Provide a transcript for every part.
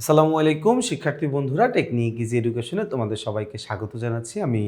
আসসালামু আলাইকুম, শিক্ষার্থী বন্ধুরা টেকনিক ইজি এডুকেশনে তোমাদের সবাইকে স্বাগত জানাচ্ছি। আমি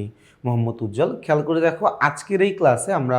মোহাম্মদ উজ্জ্বল। খেয়াল করে দেখো, আজকের এই ক্লাসে আমরা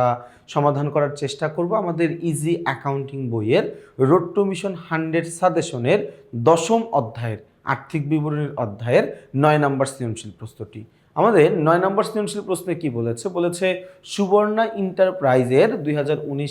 সমাধান করার চেষ্টা করব আমাদের ইজি অ্যাকাউন্টিং বইয়ের রোড টু মিশন হান্ড্রেড সাজেশনের দশম অধ্যায়ের, আর্থিক বিবরণীর অধ্যায়ের নয় নম্বর সৃজনশীল প্রশ্নটি। আমাদের নয় নম্বর সৃজনশীল প্রশ্নে কি বলেছে? বলেছে, সুবর্ণা এন্টারপ্রাইজের দুই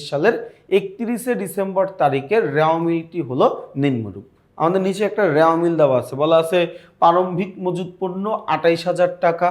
সালের একত্রিশে ডিসেম্বর তারিখের রেওয়ামিলটি হলো নিম্নরূপ। আমাদের নিচে একটা রেওয়া মিল দেওয়া আছে। বলা আছে প্রারম্ভিক মজুত পণ্য আটাইশ হাজার টাকা,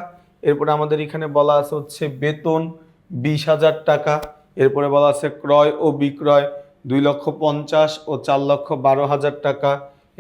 এরপরে আমাদের এখানে বলা আছে হচ্ছে বেতন বিশ হাজার টাকা, এরপরে বলা আছে ক্রয় ও বিক্রয় দুই লক্ষ পঞ্চাশ ও চার লক্ষ বারো হাজার টাকা,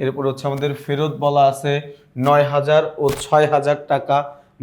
এরপর হচ্ছে আমাদের ফেরত বলা আছে নয় হাজার ও ছয় হাজার টাকা,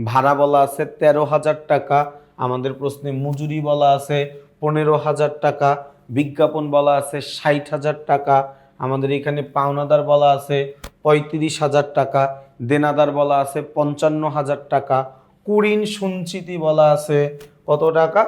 ভাড়া বলা আছে তেরো হাজার টাকা, আমাদের প্রশ্নে মজুরি বলা আছে পনেরো হাজার টাকা, বিজ্ঞাপন বলা আছে ষাট হাজার টাকা আমাদের এখানে পাওনাদার বলা আছে পঁয়ত্রিশ হাজার টাকা, দেনাদার বলা আছে পঞ্চান্ন হাজার টাকা, কুড়িন সঞ্চিতি বলা আছে কত টাকা?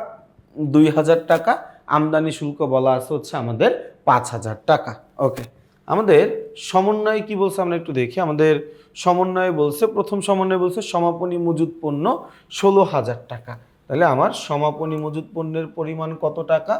দুই হাজার টাকা, আমদানি শুল্ক বলা আছে হচ্ছে আমাদের পাঁচ হাজার টাকা। ওকে আমাদের সমন্বয় কি বলছে আমরা একটু দেখি। আমাদের সমন্বয় বলছে, প্রথম সমন্বয় বলছে সমাপনী মজুত পণ্য ষোলো হাজার টাকা। তাহলে আমার সমাপনী মজুত পণ্যের পরিমাণ কত টাকা?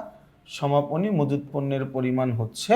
সমাপনী মজুত পণ্যের পরিমাণ হচ্ছে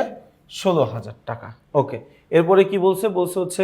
ষোলো হাজার টাকা। ওকে, এরপরে কি বলছে? বলছে হচ্ছে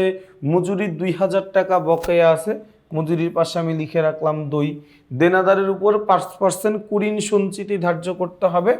মজুরির দুই হাজার টাকা বকেয়া আছে। মজুরির পাশে আমি লিখে রাখলাম দুই। দেনাদারের উপর পাঁচ পার্সেন্ট কুড়িন সঞ্চিতি ধার্য করতে হবে।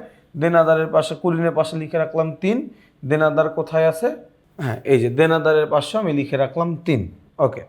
দেনাদারের পাশে, কুড়িনের পাশে লিখে রাখলাম তিন। দেনাদার কোথায় আছে? হ্যাঁ এই যে দেনাদারের পাশে আমি লিখে রাখলাম তিন। ওকে,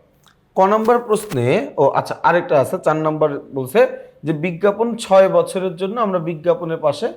ক নম্বর প্রশ্নে, ও আচ্ছা আরেকটা আছে, চার নম্বর বলছে যে বিজ্ঞাপন ছয় বছরের জন্য আমরা বিজ্ঞাপনের পাশে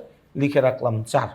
লিখে রাখলাম চার।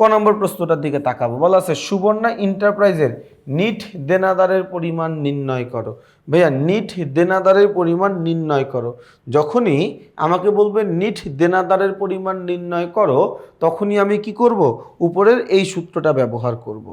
ক নম্বর প্রশ্নটার দিকে তাকাবো। বলা আছে, সুবর্ণা এন্টারপ্রাইজের নিট দেনাদারের পরিমাণ নির্ণয় করো। ভাইয়া, নিট দেনাদারের পরিমাণ নির্ণয় করো। যখনই আমাকে বলবে নিট দেনাদারের পরিমাণ নির্ণয় করো, তখনই আমি কি করব? উপরের এই সূত্রটা ব্যবহার করব।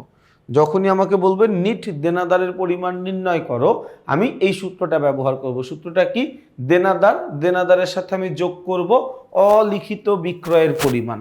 যখনই আমাকে বলবে নিট দেনাদারের পরিমাণ নির্ণয় করো, আমি এই সূত্রটা ব্যবহার করব। সূত্রটা কি? দেনাদার, দেনাদারের সাথে আমি যোগ করব অলিখিত বিক্রয়ের পরিমাণ।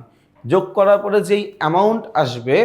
যোগ করার পরে যেই অ্যামাউন্ট আসবে,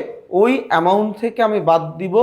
ওই অ্যামাউন্ট থেকে আমি বাদ দিব,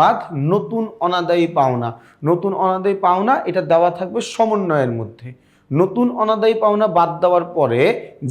বাদ নতুন অনাদায়ী পাওনা। নতুন অনাদায়ী পাওনা, এটা দেওয়া থাকবে সমন্বয়ের মধ্যে। নতুন অনাদায়ী পাওনা বাদ দেওয়ার পরে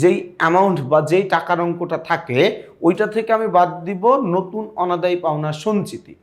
যেই অ্যামাউন্ট বা যেই টাকার অঙ্কটা থাকে, ওইটা থেকে আমি বাদ দিব নতুন অনাদায়ী পাওনা সঞ্চিতি।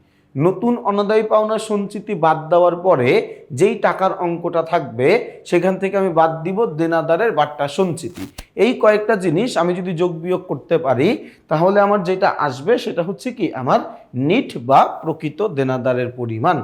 নতুন অনাদায়ী পাওনা সঞ্চিতি বাদ দেওয়ার পরে যেই টাকার অঙ্কটা থাকবে, সেখান থেকে আমি বাদ দিব দেনাদারের বাট্টা সঞ্চিতি। এই কয়েকটা জিনিস আমি যদি যোগ বিয়োগ করতে পারি, তাহলে আমার যেটা আসবে সেটা হচ্ছে কি, আমার নিট বা প্রকৃত দেনাদারের পরিমাণ।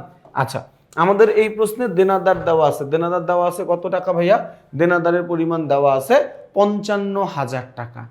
আচ্ছা আমাদের এই প্রশ্নে দেনাদার দেওয়া আছে। দেনাদার দেওয়া আছে কত টাকা ভাইয়া? দেনাদারের পরিমাণ দেওয়া আছে পঞ্চান্ন হাজার টাকা।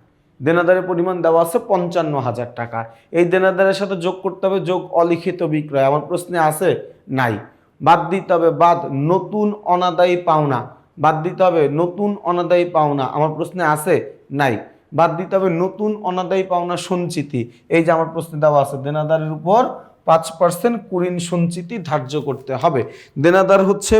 দেনাদারের পরিমাণ দেওয়া আছে পঞ্চান্ন হাজার টাকা। এই দেনাদারের সাথে যোগ করতে হবে যোগ অলিখিত বিক্রয়। আমার প্রশ্নে আছে, নাই। বাদ দিতে হবে, বাদ। নতুন অনাদায়ী পাওনা। বাদ দিতে হবে, নতুন অনাদায়ী পাওনা। আমার প্রশ্নে আছে, নাই। বাদ দিতে হবে, নতুন অনাদায়ী পাওনা সঞ্চিতি। এই যে আমার প্রশ্নে দেওয়া আছে, দেনাদারের উপর পাঁচ পার্সেন্ট কুড়িন সঞ্চিতি ধার্য করতে হবে। দেনাদার হচ্ছে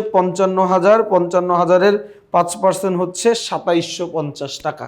পঞ্চান্ন হাজার, পঞ্চান্ন হাজারের পাঁচ পার্সেন্ট হচ্ছে সাতাইশশো পঞ্চাশ টাকা।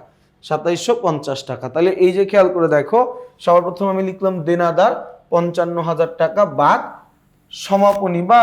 সাতাইশশো পঞ্চাশ টাকা। তাহলে এই যে খেয়াল করে দেখো সবার প্রথম আমি লিখলাম দেনাদার পঞ্চান্ন হাজার টাকা বাদ। সমাপনী বা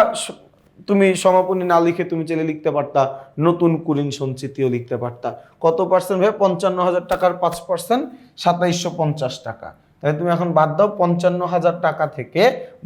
তুমি সমাপনী না লিখে তুমি চাইলে লিখতে পারতা, নতুন কুরিন সঞ্চিতিও লিখতে পারতা। কত পার্সেন্ট ভাবে পঞ্চান্ন হাজার টাকার পাঁচ পার্সেন্ট সাতাইশশো পঞ্চাশ টাকা। তাহলে তুমি এখন বাদ দাও, পঞ্চান্ন হাজার টাকা থেকে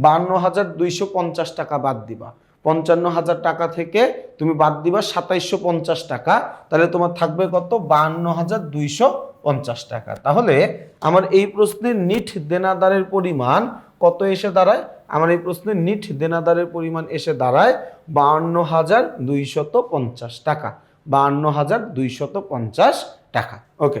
বান্ন হাজার দুইশো পঞ্চাশ টাকা বাদ দিবা। পঞ্চান্ন হাজার টাকা থেকে তুমি বাদ দিবা সাতাইশশো পঞ্চাশ টাকা, তাহলে তোমার থাকবে কত? বান্ন হাজার দুইশো পঞ্চাশ টাকা। তাহলে আমার এই প্রশ্নের নিট দেনাদারের পরিমাণ কত এসে দাঁড়ায়? আমার এই প্রশ্নের নিট দেনাদারের পরিমাণ এসে দাঁড়ায় বাহান্ন হাজার দুইশত পঞ্চাশ টাকা। বাহান্ন হাজার দুইশত পঞ্চাশ টাকা। ওকে,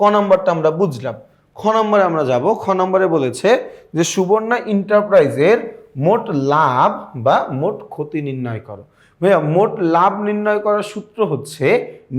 ক নম্বরটা আমরা বুঝলাম। খ নম্বরে আমরা যাব। খ নম্বরে বলেছে যে সুবর্ণা এন্টারপ্রাইজের মোট লাভ বা মোট ক্ষতি নির্ণয় করো। ভাইয়া, মোট লাভ নির্ণয় করার সূত্র হচ্ছে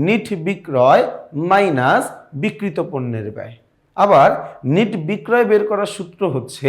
নিট বিক্রয় মাইনাস বিকৃত পণ্যের ব্যয়। আবার নিট বিক্রয় বের করার সূত্র হচ্ছে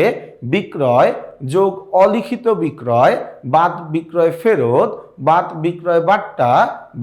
বিক্রয় যোগ অলিখিত বিক্রয়, বাদ বিক্রয় ফেরত, বাদ বিক্রয় বাট্টা,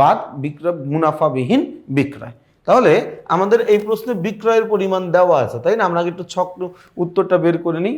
বাদ বিক্রয় মুনাফাবিহীন বিক্রয়। তাহলে আমাদের এই প্রশ্নে বিক্রয়ের পরিমাণ দেওয়া আছে, তাই না? আমরা একটু ছক উত্তরটা বের করে নিই।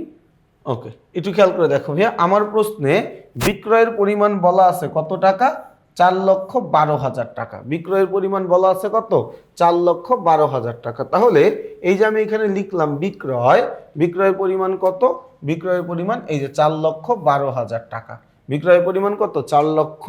ওকে একটু খেয়াল করে দেখো ভাইয়া, আমার প্রশ্নে বিক্রয়ের পরিমাণ বলা আছে কত টাকা? চার লক্ষ বারো হাজার টাকা। বিক্রয়ের পরিমাণ বলা আছে কত? চার লক্ষ বারো হাজার টাকা। তাহলে এই যে আমি এখানে লিখলাম বিক্রয়, বিক্রয়ের পরিমাণ কত? বিক্রয়ের পরিমাণ এই যে চার লক্ষ বারো হাজার টাকা। বিক্রয়ের পরিমাণ কত? চার লক্ষ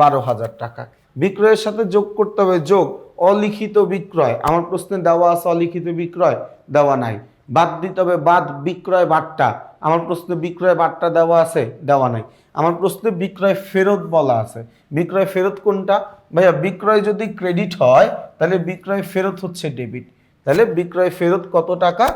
বারো হাজার টাকা। বিক্রয়ের সাথে যোগ করতে হবে, যোগ অলিখিত বিক্রয়। আমার প্রশ্নে দেওয়া আছে অলিখিত বিক্রয়, দেওয়া নাই। বাদ দিতে হবে বাদ বিক্রয় বাট্টা আমার প্রশ্নে বিক্রয় বাট্টা দেওয়া আছে? দেওয়া নাই। আমার প্রশ্নে বিক্রয় ফেরত বলা আছে। বিক্রয় ফেরত কোনটা? ভাইয়া, বিক্রয় যদি ক্রেডিট হয়, তাহলে বিক্রয় ফেরত হচ্ছে ডেবিট। তাহলে বিক্রয় ফেরত কত টাকা?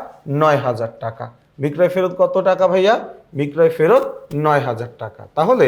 নয় হাজার টাকা। বিক্রয় ফেরত কত টাকা ভাইয়া? বিক্রয় ফেরত নয় হাজার টাকা। তাহলে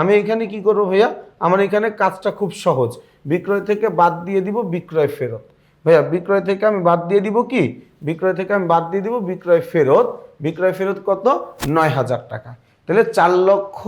আমি এখানে কি করব ভাইয়া? আমার এখানে কাজটা খুব সহজ। বিক্রয় থেকে বাদ দিয়ে দিব বিক্রয় ফেরত। ভাইয়া, বিক্রয় থেকে আমি বাদ দিয়ে দিব কি? বিক্রয় থেকে আমি বাদ দিয়ে দিব বিক্রয় ফেরত। বিক্রয় ফেরত কত? নয় হাজার টাকা। তাহলে চার লক্ষ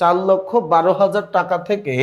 চার লক্ষ বারো হাজার টাকা থেকে,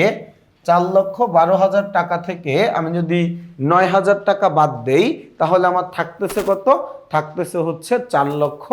চার লক্ষ বারো হাজার টাকা থেকে আমি যদি নয় হাজার টাকা বাদ দেই, তাহলে আমার থাকতেছে কত? থাকতেছে হচ্ছে চার লক্ষ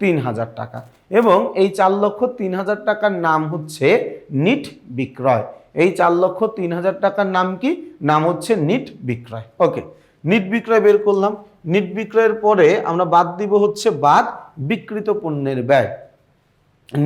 তিন হাজার টাকা। এবং এই চার লক্ষ তিন হাজার টাকার নাম হচ্ছে নিট বিক্রয়। এই চার লক্ষ তিন হাজার টাকার নাম কি? নাম হচ্ছে নিট বিক্রয়। ওকে। নিট বিক্রয় বের করলাম। নিট বিক্রয়ের পরে আমরা বাদ দিব হচ্ছে বাদ বিকৃত পণ্যের ব্যয়।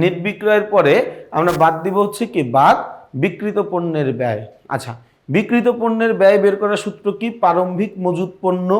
নিট বিক্রয়ের পরে আমরা বাদ দিব হচ্ছে কি? বাদ বিকৃত পণ্যের ব্যয়। আচ্ছা বিকৃত পণ্যের ব্যয় বের করার সূত্র কি? প্রারম্ভিক মজুত পণ্য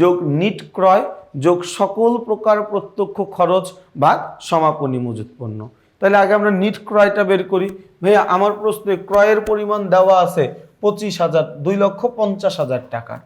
যোগ নিট ক্রয় যোগ সকল প্রকার প্রত্যক্ষ খরচ বা সমাপনী মজুত পণ্য। তাহলে আগে আমরা নিট ক্রয়টা বের করি। ভাইয়া, আমার প্রশ্নে ক্রয়ের পরিমাণ দেওয়া আছে পঁচিশ হাজার, দুই লক্ষ পঞ্চাশ হাজার টাকা।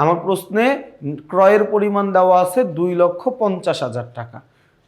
আমার প্রশ্নে ক্রয়ের পরিমাণ দেওয়া আছে দুই লক্ষ পঞ্চাশ হাজার টাকা।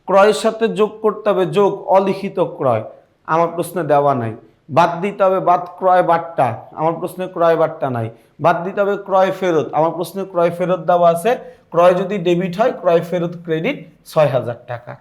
ক্রয়ের সাথে যোগ করতে হবে যোগ অলিখিত ক্রয়। আমার প্রশ্নে দেওয়া নাই। বাদ দিতে হবে বাদ ক্রয় বাট্টা। আমার প্রশ্নে ক্রয় বাট্টা নাই। বাদ দিতে হবে ক্রয় ফেরত। আমার প্রশ্নে ক্রয় ফেরত দেওয়া আছে। ক্রয় যদি ডেবিট হয়, ক্রয় ফেরত ক্রেডিট ছয় হাজার টাকা।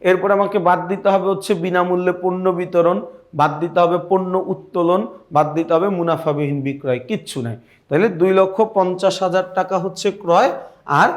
এরপর আমাকে বাদ দিতে হবে হচ্ছে বিনামূল্যে পণ্য বিতরণ, বাদ দিতে হবে পণ্য উত্তোলন, বাদ দিতে হবে মুনাফাবিহীন বিক্রয়। কিচ্ছু নাই। তাহলে দুই লক্ষ পঞ্চাশ হাজার টাকা হচ্ছে ক্রয়, আর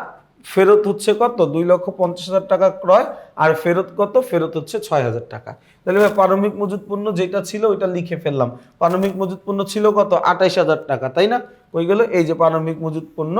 ফেরত হচ্ছে কত? দুই লক্ষ পঞ্চাশ হাজার টাকা ক্রয়, আর ফেরত কত? ফেরত হচ্ছে ছয় হাজার টাকা। তাহলে ভাই প্রারম্ভিক মজুত পণ্য যেটা ছিল ওইটা লিখে ফেললাম। প্রারম্ভিক মজুত পণ্য ছিল কত? আঠাইশ হাজার টাকা, তাই না? ওই গেল? এই যে প্রারম্ভিক মজুত পণ্য,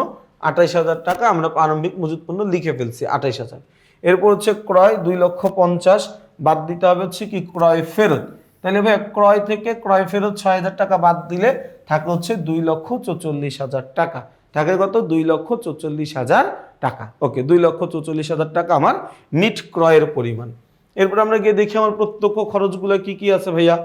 আঠাইশ হাজার টাকা, আমরা প্রারম্ভিক মজুত পণ্য লিখে ফেলছি, আঠাইশ হাজার। এরপর হচ্ছে ক্রয় দুই লক্ষ পঞ্চাশ, বাদ দিতে হবে হচ্ছে কি? ক্রয় ফেরত। তাহলে ভাই, ক্রয় থেকে ক্রয় ফেরত ছয় হাজার টাকা বাদ দিলে থাকে হচ্ছে দুই লক্ষ চৌচল্লিশ হাজার টাকা। থাকে কত? দুই লক্ষ চৌচল্লিশ হাজার টাকা। ওকে, দুই লক্ষ চৌচল্লিশ হাজার টাকা আমার নিট ক্রয়ের পরিমাণ। এরপর আমরা গিয়ে দেখি আমার প্রত্যক্ষ খরচগুলো কি কি আছে ভাইয়া।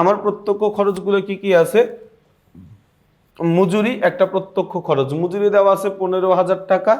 আমার প্রত্যক্ষ খরচগুলো কি কি আছে? মজুরি, একটা প্রত্যক্ষ খরচ। মজুরি দেওয়া আছে পনেরো হাজার টাকা।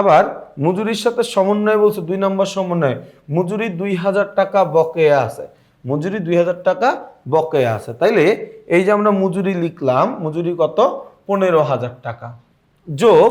আবার মজুরির সাথে সমন্বয় বলছে, দুই নম্বর সমন্বয়। মজুরি দুই হাজার টাকা বকেয়া আছে। মজুরি দুই হাজার টাকা বকেয়া আছে। তাইলে এই যে আমরা মজুরি লিখলাম, মজুরি কত? পনেরো হাজার টাকা। যোগ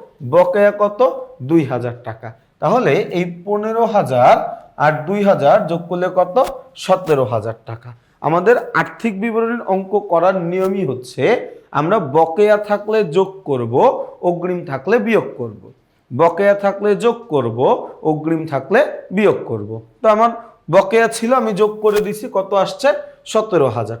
বকেয়া কত? দুই হাজার টাকা। তাহলে এই পনেরো হাজার আর দুই হাজার যোগ করলে কত? সতেরো হাজার টাকা। আমাদের আর্থিক বিবরণীর অঙ্ক করার নিয়মই হচ্ছে, আমরা বকেয়া থাকলে যোগ করব, অগ্রিম থাকলে বিয়োগ করব। বকেয়া থাকলে যোগ করব, অগ্রিম থাকলে বিয়োগ করব। তো আমার বকেয়া ছিল, আমি যোগ করে দিছি, কত আসছে? সতেরো হাজার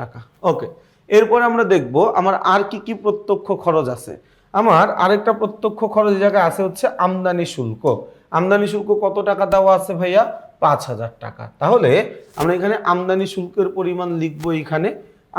টাকা। ওকে, এরপরে আমরা দেখব আমার আর কি কি প্রত্যক্ষ খরচ আছে। আমার আরেকটা প্রত্যক্ষ খরচ জায়গায় আছে হচ্ছে আমদানি শুল্ক। আমদানি শুল্ক কত টাকা দেওয়া আছে ভাইয়া? পাঁচ হাজার টাকা। তাহলে আমরা এখানে আমদানি শুল্কের পরিমাণ লিখব এখানে।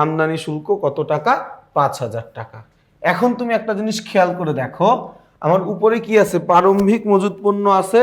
আমদানি শুল্ক কত টাকা? পাঁচ হাজার টাকা। এখন তুমি একটা জিনিস খেয়াল করে দেখো, আমার উপরে কি আছে? প্রারম্ভিক মজুত পণ্য আছে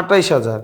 আটাইশ হাজার।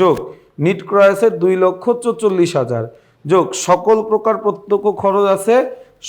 যোগ নিট ক্রয় আছে দুই লক্ষ চৌচল্লিশ হাজার। যোগ, সকল প্রকার প্রত্যক্ষ খরচ আছে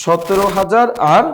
সতেরো হাজার আর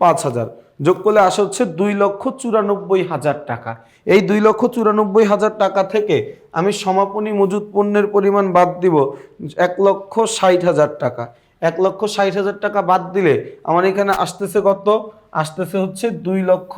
পাঁচ হাজার। যোগ করলে আসে হচ্ছে দুই লক্ষ চুরানব্বই হাজার টাকা। এই দুই লক্ষ চুরানব্বই হাজার টাকা থেকে আমি সমাপনী মজুত পণ্যের পরিমাণ বাদ দিব এক লক্ষ ষাট হাজার টাকা। এক লক্ষ ষাট হাজার টাকা বাদ দিলে আমার এখানে আসতেছে কত? আসতেছে হচ্ছে দুই লক্ষ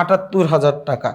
আটাত্তর হাজার টাকা।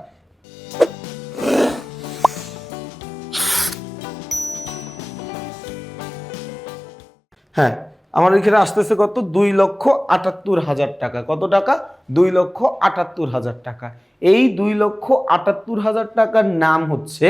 হ্যাঁ আমার এখানে আসতেছে কত? দুই লক্ষ আটাত্তর হাজার টাকা। কত টাকা? দুই লক্ষ আটাত্তর হাজার টাকা। এই দুই লক্ষ আটাত্তর হাজার টাকার নাম হচ্ছে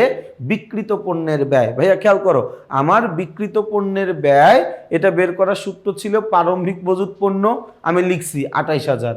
বিকৃত পণ্যের ব্যয়। ভাইয়া, খেয়াল করো, আমার বিকৃত পণ্যের ব্যয়, এটা বের করার সূত্র ছিল প্রারম্ভিক মজুত পণ্য, আমি লিখছি আঠাইশ হাজার।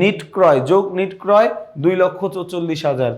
নিট ক্রয়, যোগ নিট ক্রয়, দুই লক্ষ চৌচল্লিশ হাজার।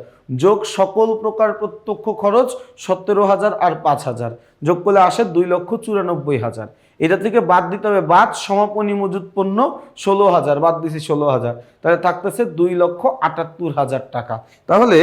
যোগ সকল প্রকার প্রত্যক্ষ খরচ, সতেরো হাজার আর পাঁচ হাজার। যোগ করলে আসে দুই লক্ষ চুরানব্বই হাজার। এটা থেকে বাদ দিতে হবে, বাদ সমাপনী মজুত পণ্য ষোলো হাজার, বাদ দিছি ষোলো হাজার। তাহলে থাকতেছে দুই লক্ষ আটাত্তর হাজার টাকা। তাহলে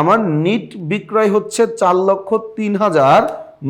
আমার নিট বিক্রয় হচ্ছে চার লক্ষ তিন হাজার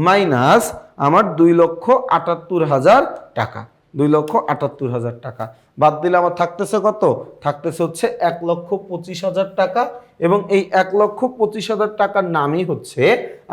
মাইনাস আমার দুই লক্ষ আটাত্তর হাজার টাকা। দুই লক্ষ আটাত্তর হাজার টাকা। বাদ দিলে আমার থাকতেছে কত? থাকতেছে হচ্ছে এক লক্ষ পঁচিশ হাজার টাকা এবং এই এক লক্ষ পঁচিশ হাজার টাকার নামই হচ্ছে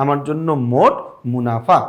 আমার জন্য মোট মুনাফা।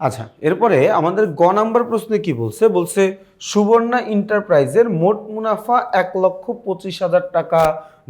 আচ্ছা এরপরে আমাদের গ নাম্বার প্রশ্নে কি বলছে? বলছে, সুবর্ণা এন্টারপ্রাইজের মোট মুনাফা এক লক্ষ পঁচিশ হাজার টাকা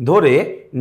ধরে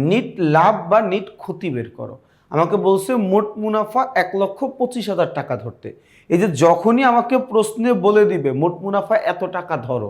নিট লাভ বা নিট ক্ষতি বের করো। আমাকে বলছে, মোট মুনাফা এক লক্ষ পঁচিশ হাজার টাকা ধরতে। এই যে যখনই আমাকে প্রশ্নে বলে দিবে, মোট মুনাফা এত টাকা ধরো,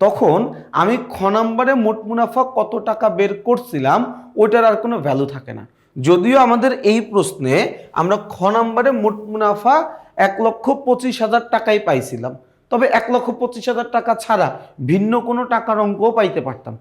তখন আমি খ নাম্বারে মোট মুনাফা কত টাকা বের করছিলাম ওটার আর কোনো ভ্যালু থাকে না। যদিও আমাদের এই প্রশ্নে আমরা খ নাম্বারে মোট মুনাফা এক লক্ষ পঁচিশ হাজার টাকাই পাইছিলাম। তবে এক লক্ষ পঁচিশ হাজার টাকা ছাড়া ভিন্ন কোনো টাকার অঙ্কও পাইতে পারতাম।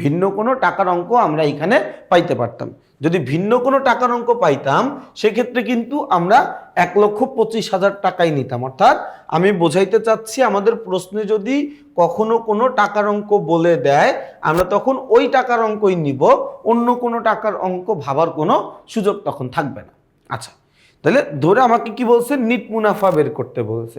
ভিন্ন কোনো টাকার অঙ্ক আমরা এখানে পাইতে পারতাম। যদি ভিন্ন কোনো টাকার অঙ্ক পাইতাম, সেক্ষেত্রে কিন্তু আমরা এক লক্ষ পঁচিশ হাজার টাকাই নিতাম। অর্থাৎ আমি বোঝাইতে চাচ্ছি, আমাদের প্রশ্নে যদি কখনো কোনো টাকার অঙ্ক বলে দেয়, আমরা তখন ওই টাকার অঙ্কই নিব, অন্য কোনো টাকার অঙ্ক ভাবার কোনো সুযোগ তখন থাকবে না। আচ্ছা। তাহলে ধরে আমাকে কি বলছে? নিট মুনাফা বের করতে বলছে।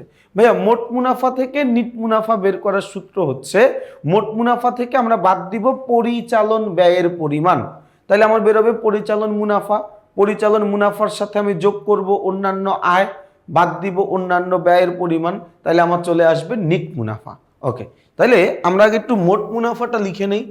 ভাইয়া, মোট মুনাফা থেকে নিট মুনাফা বের করার সূত্র হচ্ছে, মোট মুনাফা থেকে আমরা বাদ দিব পরিচালন ব্যয়ের পরিমাণ। তাহলে আমার বেরোবে পরিচালন মুনাফা। পরিচালন মুনাফার সাথে আমি যোগ করব অন্যান্য আয়, বাদ দিব অন্যান্য ব্যয়ের পরিমাণ। তাহলে আমার চলে আসবে নিট মুনাফা। ওকে, তাহলে আমরা আগে একটু মোট মুনাফাটা লিখে নেই।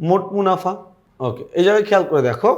মোট মুনাফা। ওকে এই জায়গায় খেয়াল করে দেখো,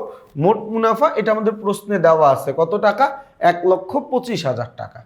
মোট মুনাফা এটা আমাদের প্রশ্নে দেওয়া আছে, কত টাকা? এক লক্ষ পঁচিশ হাজার টাকা।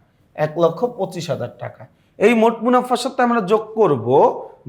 এক লক্ষ পঁচিশ হাজার টাকা। এই মোট মুনাফার সাথে আমরা যোগ করব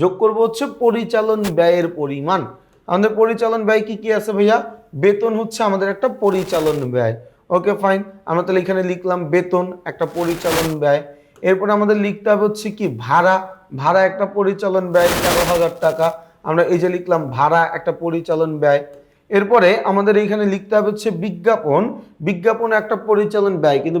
যোগ করব হচ্ছে পরিচালন ব্যয়ের পরিমাণ। আমাদের পরিচালন ব্যয় কি কি আছে ভাইয়া? বেতন হচ্ছে আমাদের একটা পরিচালন ব্যয়। ওকে ফাইন আমরা তাহলে এখানে লিখলাম বেতন, একটা পরিচালন ব্যয়। এরপরে আমাদের লিখতে হবে হচ্ছে কি, ভাড়া। ভাড়া একটা পরিচালন ব্যয় তেরো হাজার টাকা। আমরা এই যে লিখলাম, ভাড়া একটা পরিচালন ব্যয়। এরপরে আমাদের এইখানে লিখতে হবে হচ্ছে বিজ্ঞাপন। বিজ্ঞাপন একটা পরিচালন ব্যয়, কিন্তু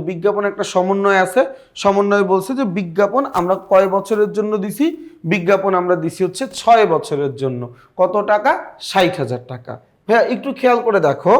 বিজ্ঞাপন একটা সমন্বয় আছে। সমন্বয় বলছে যে বিজ্ঞাপন আমরা কয় বছরের জন্য দিছি? বিজ্ঞাপন আমরা দিছি হচ্ছে ছয় বছরের জন্য। কত টাকা? ষাট হাজার টাকা। ভাইয়া, একটু খেয়াল করে দেখো,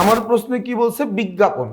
আমার প্রশ্নে কি বলছে? বিজ্ঞাপন।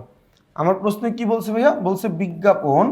আমার প্রশ্নে কি বলছে ভাইয়া? বলছে বিজ্ঞাপন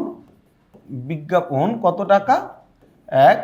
বিজ্ঞাপন কত টাকা? এক,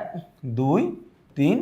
দুই, তিন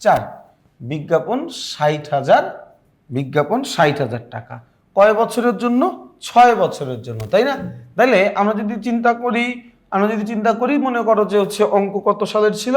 চার, বিজ্ঞাপন ষাট হাজার, বিজ্ঞাপন ষাট হাজার টাকা। কয় বছরের জন্য? ছয় বছরের জন্য, তাই না? তাইলে আমরা যদি চিন্তা করি, আমরা যদি চিন্তা করি, মনে করো যে হচ্ছে অঙ্ক কত সালের ছিল?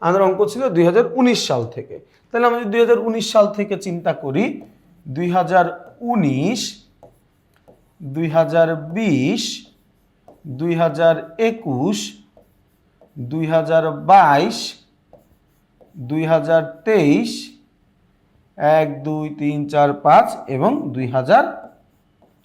আমাদের অঙ্ক ছিল দুই হাজার উনিশ সাল থেকে। তাহলে আমরা যদি দুই হাজার উনিশ সাল থেকে চিন্তা করি, দুই হাজার উনিশ, দুই হাজার বিশ, দুই হাজার একুশ, দুই হাজার বাইশ দুই হাজার তেইশ, এক, দুই, তিন, চার, পাঁচ এবং দুই হাজার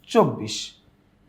চব্বিশ।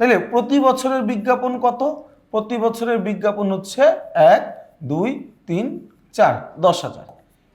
তাহলে প্রতি বছরের বিজ্ঞাপন কত? প্রতি বছরের বিজ্ঞাপন হচ্ছে এক, দুই, তিন, চার, দশ হাজার।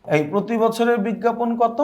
এই প্রতি বছরের বিজ্ঞাপন কত?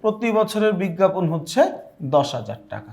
প্রতি বছরের বিজ্ঞাপন হচ্ছে দশ হাজার টাকা।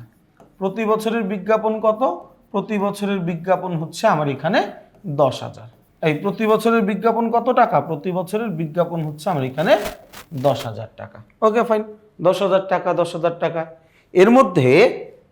প্রতি বছরের বিজ্ঞাপন কত? প্রতি বছরের বিজ্ঞাপন হচ্ছে আমার এখানে দশ হাজার। এই প্রতি বছরের বিজ্ঞাপন কত টাকা? প্রতি বছরের বিজ্ঞাপন হচ্ছে আমার এখানে দশ হাজার টাকা। Okay, fine. দশ হাজার টাকা, দশ হাজার টাকা। এর মধ্যে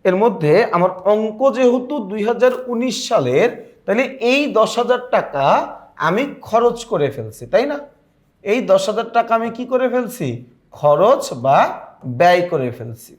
এর মধ্যে আমার অঙ্ক যেহেতু দুই হাজার উনিশ সালের, তাহলে এই দশ হাজার টাকা আমি খরচ করে ফেলছি, তাই না? এই দশ হাজার টাকা আমি কি করে ফেলছি? খরচ বা ব্যয় করে ফেলছি।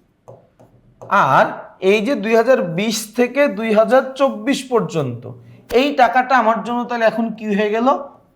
আর এই যে দুই হাজার বিশ থেকে দুই হাজার চব্বিশ পর্যন্ত এই টাকাটা আমার জন্য তাহলে এখন কি হয়ে গেল?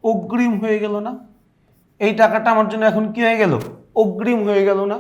অগ্রিম হয়ে গেল না? এই টাকাটা আমার জন্য এখন কি হয়ে গেল? অগ্রিম হয়ে গেল না?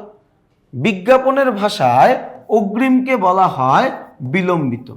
বিজ্ঞাপনের ভাষায় অগ্রিমকে বলা হয় বিলম্বিত।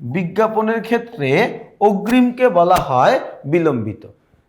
বিজ্ঞাপনের ক্ষেত্রে অগ্রিমকে বলা হয় বিলম্বিত।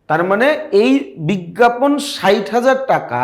তার মানে এই বিজ্ঞাপন ষাট হাজার টাকা,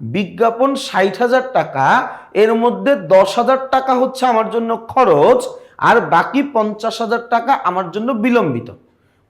বিজ্ঞাপন ষাট হাজার টাকা, এর মধ্যে দশ হাজার টাকা হচ্ছে আমার জন্য খরচ আর বাকি পঞ্চাশ হাজার টাকা আমার জন্য বিলম্বিত।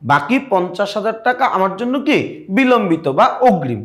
বাকি পঞ্চাশ হাজার টাকা আমার জন্য কি? বিলম্বিত বা অগ্রিম।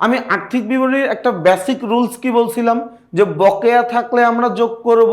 আমি আর্থিক বিবরণীর একটা বেসিক রুলস কি বলছিলাম? যে বকেয়া থাকলে আমরা যোগ করব,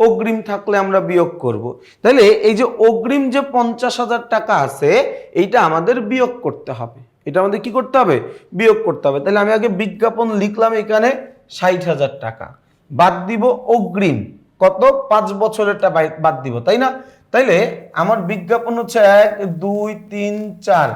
অগ্রিম থাকলে আমরা বিয়োগ করব। তাহলে এই যে অগ্রিম যে পঞ্চাশ হাজার টাকা আছে, এইটা আমাদের বিয়োগ করতে হবে। এটা আমাদের কি করতে হবে? বিয়োগ করতে হবে। তাহলে আমি আগে বিজ্ঞাপন লিখলাম এখানে ষাট হাজার টাকা। বাদ দিব অগ্রিম। কত? পাঁচ বছরেরটা বাদ দিব, তাই না? তাইলে আমার বিজ্ঞাপন হচ্ছে এক, দুই, তিন, চার।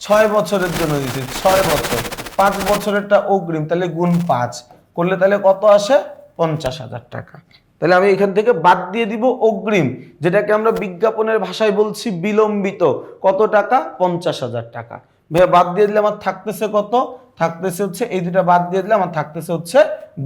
ছয় বছরের জন্য দিচ্ছি ছয় বছর। পাঁচ বছরেরটা অগ্রিম তাহলে গুণ পাঁচ। করলে তাহলে কত আসে? পঞ্চাশ হাজার টাকা। তাহলে আমি এখান থেকে বাদ দিয়ে দিব অগ্রিম, যেটাকে আমরা বিজ্ঞাপনের ভাষায় বলছি বিলম্বিত। কত টাকা? পঞ্চাশ হাজার টাকা। ভাইয়া, বাদ দিয়ে দিলে আমার থাকতেছে কত? থাকতেছে হচ্ছে, এই দুটা বাদ দিয়ে দিলে আমার থাকতেছে হচ্ছে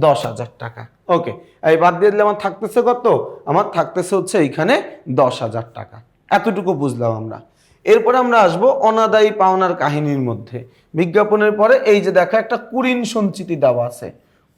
দশ হাজার টাকা। ওকে, এই বাদ দিয়ে দিলে আমার থাকতেছে কত? আমার থাকতেছে হচ্ছে এইখানে দশ হাজার টাকা। এতটুকু বুঝলাম আমরা। এরপরে আমরা আসব অনাদায়ী পাওনার কাহিনীর মধ্যে। বিজ্ঞাপনের পরে এই যে দেখা, একটা কুরিন সঞ্চিতি দেওয়া আছে।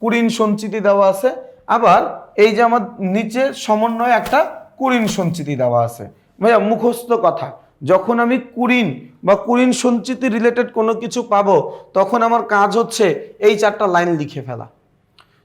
কুরিন সঞ্চিতি দেওয়া আছে। আবার এই যে আমার নিচে সমন্বয়ে একটা কুরিন সঞ্চিতি দেওয়া আছে। ভাইয়া, মুখস্থ কথা। যখন আমি কুরিন বা কুরিন সঞ্চিতি রিলেটেড কোনো কিছু পাবো, তখন আমার কাজ হচ্ছে এই চারটা লাইন লিখে ফেলা।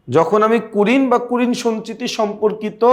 যখন আমি কুরিন বা কুরিন সঞ্চিতি সম্পর্কিত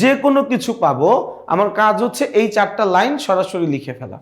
যে কোনো কিছু পাবো, আমার কাজ হচ্ছে এই চারটা লাইন সরাসরি লিখে ফেলা।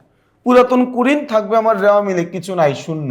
পুরাতন কুরিন থাকবে আমার রেওয়া মিলে, কিছু নাই, শূন্য।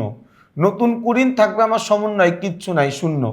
নতুন কুরিন থাকবে আমার সমন্বয়, কিচ্ছু নাই, শূন্য।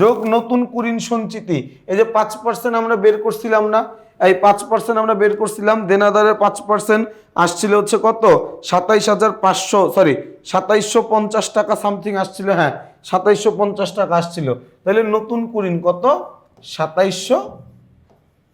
যোগ নতুন কুরিন সঞ্চিতি, এই যে পাঁচ পার্সেন্ট আমরা বের করছিলাম না এই পাঁচ পার্সেন্ট আমরা বের করছিলাম, দেনাদারের পাঁচ পার্সেন্ট আসছিল হচ্ছে কত? সাতাইশ হাজার পাঁচশো সরি সাতাইশশো পঞ্চাশ টাকা সামথিং আসছিল হ্যাঁ সাতাইশশো পঞ্চাশ টাকা আসছিল। তাহলে নতুন কুরিন কত? সাতাইশশো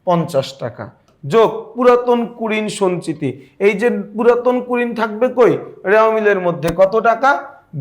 পঞ্চাশ টাকা। যোগ, পুরাতন কুরিন সঞ্চিতি। এই যে পুরাতন কুরিন থাকবে কই? রেওয়া মিলের মধ্যে। কত টাকা?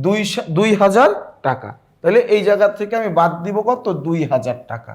দুই দুই হাজার টাকা। তাহলে এই জায়গা থেকে আমি বাদ দিব কত? দুই হাজার টাকা।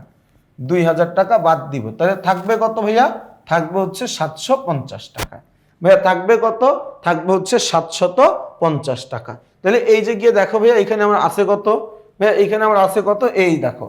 দুই হাজার টাকা বাদ দিব। তাহলে থাকবে কত ভাইয়া? থাকবে হচ্ছে সাতশো পঞ্চাশ টাকা। ভাইয়া, থাকবে কত? থাকবে হচ্ছে সাতশত পঞ্চাশ টাকা। তাহলে এই যে গিয়ে দেখো ভাইয়া, এখানে আমার আছে কত? ভাইয়া, এখানে আমার আছে কত? এই দেখো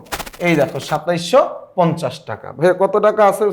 এই দেখো, সাতাইশশো পঞ্চাশ টাকা। ভাইয়া, কত টাকা আছে?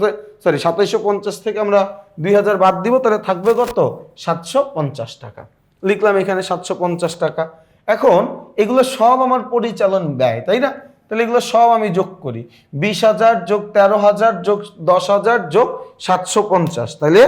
সরি, সাতাইশশো পঞ্চাশ থেকে আমরা দুই হাজার বাদ দিব, তাহলে থাকবে কত? সাতশো পঞ্চাশ টাকা। লিখলাম এখানে সাতশো পঞ্চাশ টাকা। এখন এগুলো সব আমার পরিচালন ব্যয়, তাই না? তাহলে এগুলো সব আমি যোগ করি। বিশ হাজার যোগ তেরো হাজার যোগ দশ হাজার যোগ সাতশো পঞ্চাশ। তাহলে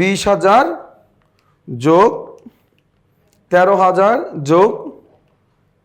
বিশ হাজার যোগ তেরো হাজার যোগ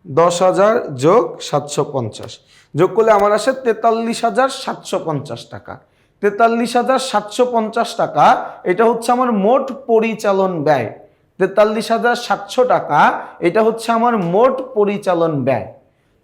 দশ হাজার যোগ সাতশো পঞ্চাশ। যোগ করলে আমার আসে তেতাল্লিশ হাজার সাতশো পঞ্চাশ টাকা। তেতাল্লিশ হাজার সাতশো পঞ্চাশ টাকা, এটা হচ্ছে আমার মোট পরিচালন ব্যয়। তেতাল্লিশ হাজার সাতশো টাকা, এটা হচ্ছে আমার মোট পরিচালন ব্যয়।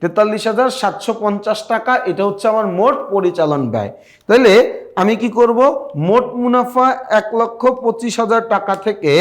তেতাল্লিশ হাজার সাতশো পঞ্চাশ টাকা, এটা হচ্ছে আমার মোট পরিচালন ব্যয়। তাহলে আমি কি করব? মোট মুনাফা এক লক্ষ পঁচিশ হাজার টাকা থেকে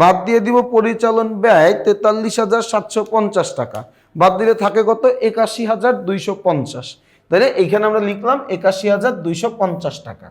বাদ দিয়ে দিব পরিচালন ব্যয় তেতাল্লিশ হাজার সাতশো পঞ্চাশ টাকা। বাদ দিলে থাকে কত? একাশি হাজার দুইশো পঞ্চাশ। তাহলে এইখানে আমরা লিখলাম একাশি হাজার দুইশো পঞ্চাশ টাকা।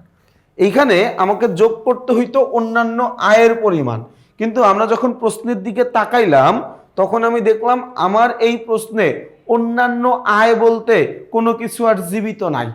এইখানে আমাকে যোগ করতে হইতো অন্যান্য আয়ের পরিমাণ। কিন্তু আমরা যখন প্রশ্নের দিকে তাকাইলাম, তখন আমি দেখলাম আমার এই প্রশ্নে অন্যান্য আয় বলতে কোনো কিছু আর জীবিত নাই।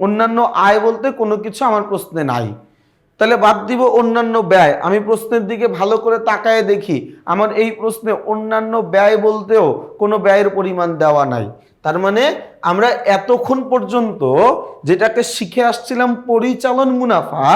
অন্যান্য আয় বলতে কোনো কিছু আমার প্রশ্নে নাই। তাহলে বাদ দিব অন্যান্য ব্যয়। আমি প্রশ্নের দিকে ভালো করে তাকায় দেখি, আমার এই প্রশ্নে অন্যান্য ব্যয় বলতেও কোনো ব্যয়ের পরিমাণ দেওয়া নাই। তার মানে আমরা এতক্ষণ পর্যন্ত যেটাকে শিখে আসছিলাম পরিচালন মুনাফা,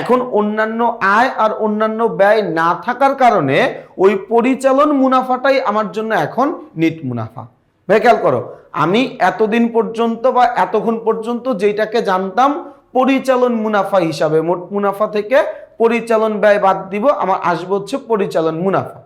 এখন অন্যান্য আয় আর অন্যান্য ব্যয় না থাকার কারণে ওই পরিচালন মুনাফাটাই আমার জন্য এখন নিট মুনাফা। ভাই, খেয়াল করো, আমি এতদিন পর্যন্ত বা এতক্ষণ পর্যন্ত যেটাকে জানতাম, পরিচালন মুনাফা হিসাবে, মোট মুনাফা থেকে পরিচালন ব্যয় বাদ দিব, আমার আসবে হচ্ছে পরিচালন মুনাফা।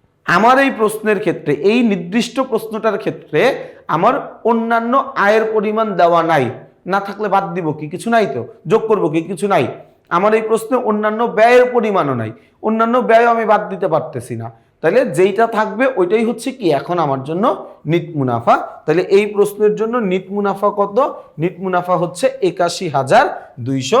আমার এই প্রশ্নের ক্ষেত্রে, এই নির্দিষ্ট প্রশ্নটার ক্ষেত্রে আমার অন্যান্য আয়ের পরিমাণ দেওয়া নাই। না থাকলে বাদ দিব কি? কিছু নাই তো। যোগ করব কি? কিছু নাই। আমার এই প্রশ্নে অন্যান্য ব্যয়ের পরিমাণও নাই। অন্যান্য ব্যয় আমি বাদ দিতে পারতেছি না। তাহলে যেইটা থাকবে ওইটাই হচ্ছে কি? এখন আমার জন্য নিট মুনাফা। তাহলে এই প্রশ্নের জন্য নিট মুনাফা কত? নিট মুনাফা হচ্ছে একাশি হাজার দুইশো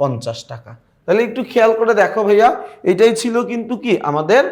পঞ্চাশ টাকা। তাহলে একটু খেয়াল করে দেখো ভাইয়া, এটাই ছিল কিন্তু কি? আমাদের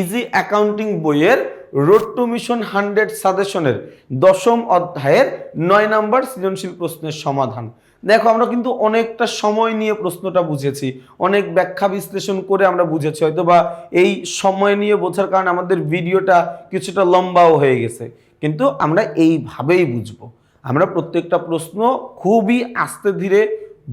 ইজি অ্যাকাউন্টিং বইয়ের রোড টু মিশন হান্ড্রেড সাজেশনের দশম অধ্যায়ের নয় নম্বর সৃজনশীল প্রশ্নের সমাধান। দেখো, আমরা কিন্তু অনেকটা সময় নিয়ে প্রশ্নটা বুঝেছি। অনেক ব্যাখ্যা বিশ্লেষণ করে আমরা বুঝেছি। হয়তো বা এই সময় নিয়ে বোঝার কারণে আমাদের ভিডিওটা কিছুটা লম্বাও হয়ে গেছে। কিন্তু আমরা এইভাবেই বুঝব। আমরা প্রত্যেকটা প্রশ্ন খুবই আস্তে ধীরে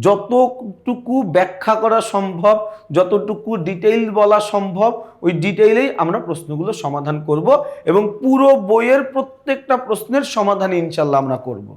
যতটুকু ব্যাখ্যা করা সম্ভব, যতটুকু ডিটেইল বলা সম্ভব, ওই ডিটেইলেই আমরা প্রশ্নগুলো সমাধান করব এবং পুরো বইয়ের প্রত্যেকটা প্রশ্নের সমাধান ইনশাল্লাহ আমরা করব।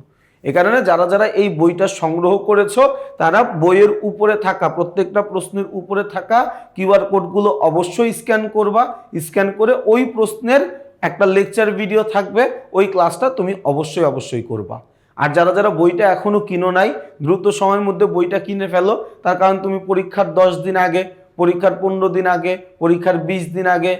এ কারণে যারা যারা এই বইটা সংগ্রহ করেছ, তারা বইয়ের উপরে থাকা, প্রত্যেকটা প্রশ্নের উপরে থাকা কিউআর কোডগুলো অবশ্যই স্ক্যান করবা। স্ক্যান করে ওই প্রশ্নের একটা লেকচার ভিডিও থাকবে, ওই ক্লাসটা তুমি অবশ্যই অবশ্যই করবা। আর যারা যারা বইটা এখনও কিনো নাই, দ্রুত সময়ের মধ্যে বইটা কিনে ফেলো। তার কারণ তুমি পরীক্ষার দশ দিন আগে, পরীক্ষার পনেরো দিন আগে, পরীক্ষার বিশ দিন আগে,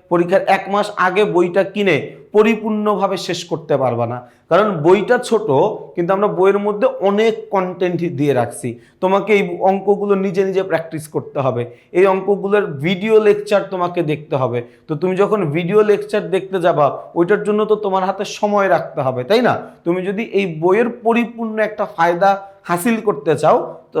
পরীক্ষার এক মাস আগে বইটা কিনে পরিপূর্ণভাবে শেষ করতে পারবা না। কারণ বইটা ছোট, কিন্তু আমরা বইয়ের মধ্যে অনেক কন্টেন্ট দিয়ে রাখছি। তোমাকে এই অঙ্কগুলো নিজে নিজে প্র্যাকটিস করতে হবে। এই অঙ্কগুলোর ভিডিও লেকচার তোমাকে দেখতে হবে। তো তুমি যখন ভিডিও লেকচার দেখতে যাবা, ওইটার জন্য তো তোমার হাতে সময় রাখতে হবে, তাই না? তুমি যদি এই বইয়ের পরিপূর্ণ একটা ফায়দা হাসিল করতে চাও, তো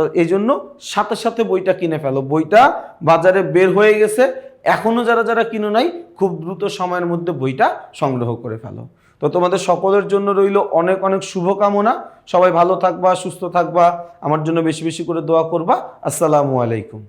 এই জন্য সাথে সাথে বইটা কিনে ফেলো। বইটা বাজারে বের হয়ে গেছে এখনও যারা যারা কিনো নাই, খুব দ্রুত সময়ের মধ্যে বইটা সংগ্রহ করে ফেলো। তো তোমাদের সকলের জন্য রইল অনেক অনেক শুভকামনা। সবাই ভালো থাকবা, সুস্থ থাকবা। আমার জন্য বেশি বেশি করে দোয়া করবা। আসসালামু আলাইকুম।